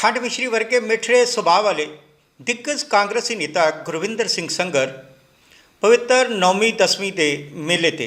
ਖੰਡ ਮਿਸ਼ਰੀ ਵਰਗੇ ਮਿੱਠੜੇ ਸੁਭਾਅ ਵਾਲੇ ਦਿੱਗਜ ਕਾਂਗਰਸੀ ਨੇਤਾ ਗੁਰਵਿੰਦਰ ਸਿੰਘ ਸੰਗਰ ਪਵਿੱਤਰ ਨੌਵੀਂ, ਦਸਵੀਂ ਦੇ ਮੇਲੇ ਤੇ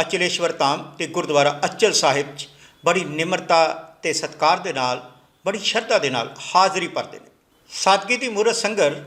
ਅਚਲੇਸ਼ਵਰ ਧਾਮ ਤੇ ਗੁਰਦੁਆਰਾ ਅਚਲ ਸਾਹਿਬ 'ਚ ਬੜੀ ਨਿਮਰਤਾ ਤੇ ਸਤਿਕਾਰ ਦੇ ਨਾਲ, ਬੜੀ ਸ਼ਰਧਾ ਦੇ ਨਾਲ ਹਾਜ਼ਰੀ ਭਰਦੇ ਨੇ। ਸਾਦਗੀ ਦੀ ਮੂਰਤ ਸੰਗਰ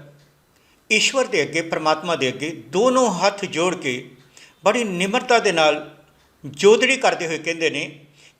ਈਸ਼ਵਰ ਦੇ ਅੱਗੇ, ਪ੍ਰਮਾਤਮਾ ਦੇ ਅੱਗੇ ਦੋਨੋਂ ਹੱਥ ਜੋੜ ਕੇ ਬੜੀ ਨਿਮਰਤਾ ਦੇ ਨਾਲ ਜੋਦੜੀ ਕਰਦੇ ਹੋਏ ਕਹਿੰਦੇ ਨੇ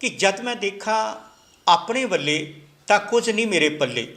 ਕਿ ਜਦ ਮੈਂ ਦੇਖਾਂ ਆਪਣੇ ਵੱਲੇ ਤਾਂ ਕੁਝ ਨਹੀਂ ਮੇਰੇ ਪੱਲੇ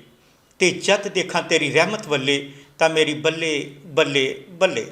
ਤੇ ਜਦ ਦੇਖਾਂ ਤੇਰੀ ਰਹਿਮਤ ਵੱਲੇ ਤਾਂ ਮੇਰੀ ਬੱਲੇ ਬੱਲੇ ਬੱਲੇ।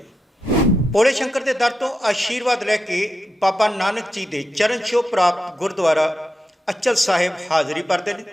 ਭੋਲੇ ਸ਼ੰਕਰ ਦੇ ਦਰ ਤੋਂ ਆਸ਼ੀਰਵਾਦ ਲੈ ਕੇ ਬਾਬਾ ਨਾਨਕ ਜੀ ਦੇ ਚਰਨ ਛੋਹ ਪ੍ਰਾਪਤ ਗੁਰਦੁਆਰਾ ਅਚਲ ਸਾਹਿਬ ਹਾਜ਼ਰੀ ਭਰਦੇ ਨੇ।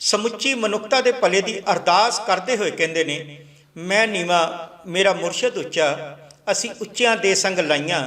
ਸਮੁੱਚੀ ਮਨੁੱਖਤਾ ਦੇ ਭਲੇ ਦੀ ਅਰਦਾਸ ਕਰਦੇ ਹੋਏ ਕਹਿੰਦੇ ਨੇ, ਮੈਂ ਨੀਵਾ, ਮੇਰਾ ਮੁਰਸ਼ਿਦ ਉੱਚਾ, ਅਸੀਂ ਉੱਚਿਆਂ ਦੇ ਸੰਗ ਲਾਈਆਂ,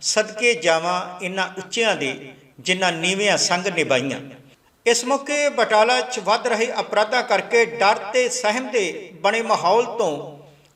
ਸਦਕੇ ਜਾਵਾਂ ਇਹਨਾਂ ਉੱਚਿਆਂ ਦੇ, ਜਿਨ੍ਹਾਂ ਨੀਵਿਆਂ ਸੰਗ ਨਿਭਾਈਆਂ। ਇਸ ਮੌਕੇ ਬਟਾਲਾ 'ਚ ਵੱਧ ਰਹੇ ਅਪਰਾਧਾਂ ਕਰਕੇ ਡਰ ਤੇ ਸਹਿਮ ਦੇ ਬਣੇ ਮਾਹੌਲ ਤੋਂ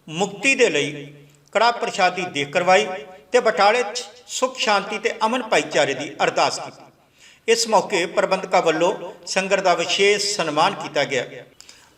ਮੁਕਤੀ ਦੇ ਲਈ ਕੜਾ ਪ੍ਰਸ਼ਾਦੀ ਦੇ ਕਰਵਾਈ ਤੇ ਬਟਾਲੇ 'ਚ ਸੁਖ, ਸ਼ਾਂਤੀ ਤੇ ਅਮਨ ਭਾਈਚਾਰੇ ਦੀ ਅਰਦਾਸ ਕੀਤੀ। ਇਸ ਮੌਕੇ ਪ੍ਰਬੰਧਕਾਂ ਵੱਲੋਂ ਸੰਗਤ ਦਾ ਵਿਸ਼ੇਸ਼ ਸਨਮਾਨ ਕੀਤਾ ਗਿਆ।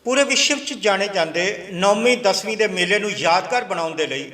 ਪੂਰੇ ਵਿਸ਼ਵ 'ਚ ਜਾਣੇ ਜਾਂਦੇ 9ਵੀਂ 10ਵੀਂ ਦੇ ਮੇਲੇ ਨੂੰ ਯਾਦਗਾਰ ਬਣਾਉਣ ਦੇ ਲਈ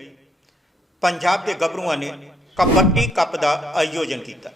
ਪੰਜਾਬ ਦੇ ਗੱਭਰੂਆਂ ਨੇ ਕਬੱਡੀ ਕੱਪ ਦਾ ਆਯੋਜਨ ਕੀਤਾ।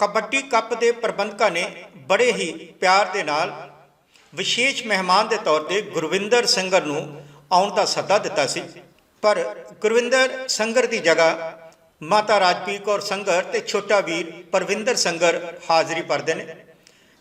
ਕਬੱਡੀ ਕੱਪ ਦੇ ਪ੍ਰਬੰਧਕਾਂ ਨੇ ਬੜੇ ਹੀ ਪਿਆਰ ਦੇ ਨਾਲ ਵਿਸ਼ੇਸ਼ ਮਹਿਮਾਨ ਦੇ ਤੌਰ ਤੇ ਗੁਰਵਿੰਦਰ ਸੰਗਰ ਨੂੰ ਆਉਣ ਦਾ ਸੱਦਾ ਦਿੱਤਾ ਸੀ। ਪਰ ਗੁਰਵਿੰਦਰ ਸੰਗਰ ਦੀ ਜਗ੍ਹਾ ਮਾਤਾ ਰਾਜਪੀਰ ਕੌਰ ਸੰਗਰ ਤੇ ਛੋਟਾ ਵੀਰ ਪਰਵਿੰਦਰ ਸੰਗਰ ਹਾਜ਼ਰੀ ਭਰਦੇ ਨੇ।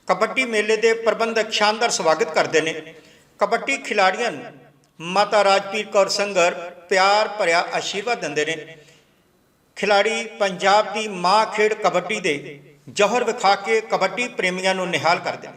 ਕਬੱਡੀ ਮੇਲੇ ਦੇ ਪ੍ਰਬੰਧਕ ਸ਼ਾਨਦਾਰ ਸਵਾਗਤ ਕਰਦੇ ਨੇ। ਕਬੱਡੀ ਖਿਡਾਰੀਆਂ ਨੂੰ ਮਾਤਾ ਰਾਜਪੀਰ ਕੌਰ ਸੰਗਰ ਪਿਆਰ ਭਰਿਆ ਆਸ਼ੀਰਵਾਦ ਦਿੰਦੇ ਨੇ। ਖਿਲਾੜੀ ਪੰਜਾਬ ਦੀ ਮਾਂ ਖੇਡ ਕਬੱਡੀ ਦੇ ਜੋਹਰ ਵਿਖਾ ਕੇ ਕਬੱਡੀ ਪ੍ਰੇਮੀਆਂ ਨੂੰ ਨਿਹਾਲ ਕਰਦੇ ਨੇ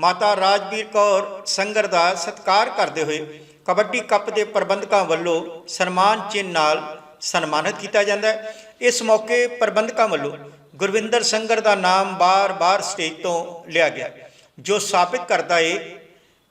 ਮਾਤਾ ਰਾਜਵੀਰ ਕੌਰ ਸੰਗਰ ਦਾ ਸਤਿਕਾਰ ਕਰਦੇ ਹੋਏ ਕਬੱਡੀ ਕੱਪ ਦੇ ਪ੍ਰਬੰਧਕਾਂ ਵੱਲੋਂ ਸਨਮਾਨ ਚਿੰਨ੍ਹ ਨਾਲ ਸਨਮਾਨਿਤ ਕੀਤਾ ਜਾਂਦਾ ਹੈ। ਇਸ ਮੌਕੇ ਪ੍ਰਬੰਧਕਾਂ ਵੱਲੋਂ ਗੁਰਵਿੰਦਰ ਸੰਗਰ ਦਾ ਨਾਮ ਬਾਰ-ਬਾਰ ਸਟੇਜ ਤੋਂ ਲਿਆ ਗਿਆ ਜੋ ਸਾਬਿਤ ਕਰਦਾ ਏ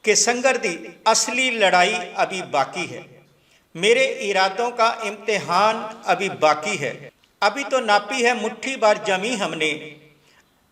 ਕਿ ਸੰਗਰ ਦੀ ਅਸਲੀ ਲੜਾਈ ਅਭੀ ਬਾਕੀ ਹੈ। ਮੇਰੇ ਇਰਾਦੋਂ का ਇਮਤਿਹਾਨ ਅਭੀ ਬਾਕੀ ਹੈ। ਅਭੀ तो ਨਾਪੀ ਹੈ ਮੁੱਠੀ बार ਜਮੀ हमने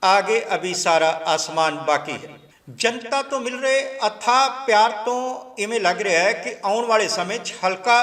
आगे अभी सारा आसमान बाकी है ਜਨਤਾ ਤੋਂ ਮਿਲ ਰਹੇ ਅਥਾ ਪਿਆਰ ਤੋਂ ਇਵੇਂ ਲੱਗ ਰਿਹਾ ਹੈ ਕਿ ਆਉਣ ਵਾਲੇ ਸਮੇਂ 'ਚ ਹਲਕਾ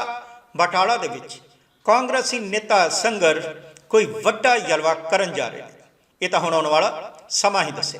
ਬਟਾਲਾ ਦੇ ਵਿੱਚ ਕਾਂਗਰਸੀ ਨੇਤਾ ਸੰਗਰ ਕੋਈ ਵੱਡਾ ਜਲਵਾ ਕਰਨ ਜਾ ਰਹੇ ਨੇ ਇਹ ਤਾਂ ਹੁਣ ਆਉਣ ਵਾਲਾ ਸਮਾਂ ਹੀ ਦੱਸੇ